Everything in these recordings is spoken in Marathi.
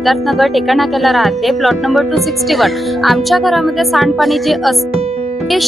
सिद्धार्थ नगर टेकानाक्याला राहते. Plot number two sixty one आमच्या घरामध्ये सांडपाणी जे असते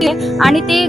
ते आणि ते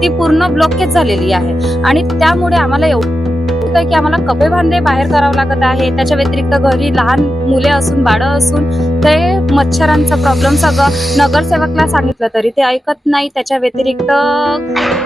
ती पूर्ण ब्लॉकेज झालेली आहे. आणि त्यामुळे आम्हाला एवढं होतं की आम्हाला कपडे भांडे बाहेर करावं लागत आहे. त्याच्या व्यतिरिक्त घरी लहान मुले असून बाळं असून ते मच्छरांचा प्रॉब्लेम सगळं नगरसेवकला सांगितलं तरी ते ऐकत नाही. त्याच्या व्यतिरिक्त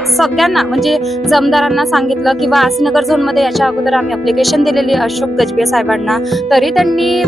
सगळ्यांना म्हणजे जमदारांना सांगितलं किंवा आसनगर झोनमध्ये याच्या अगोदर आम्ही अप्लिकेशन दिलेली अशोक गजबे साहेबांना तरी त्यांनी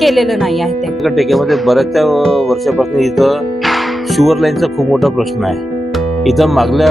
केलेलं नाही आहे ते. टेकेमध्ये बऱ्याचशा वर्षापासून इथं शुअर लाईनचा खूप मोठा प्रश्न आहे. इथं मागल्या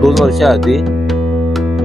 दोन वर्षाआधी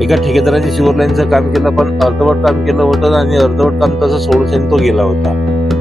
एका ठेकेदाराने शुअर लाईनचं काम केलं पण अर्धवट काम केलं होतं आणि अर्धवट काम तसं सोडून तो गेला होता.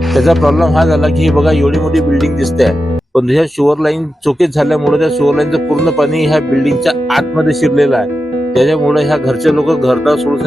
त्याचा प्रॉब्लेम हा झाला की हे बघा एवढी मोठी बिल्डिंग दिसते पण ह्या शुअर लाईन चुकीत झाल्यामुळे त्या शुअर लाईनचं पूर्ण पाणी ह्या बिल्डिंगच्या आतमध्ये शिरलेलं आहे. त्याच्यामुळे ह्या घरचे लोक घरदार सोडून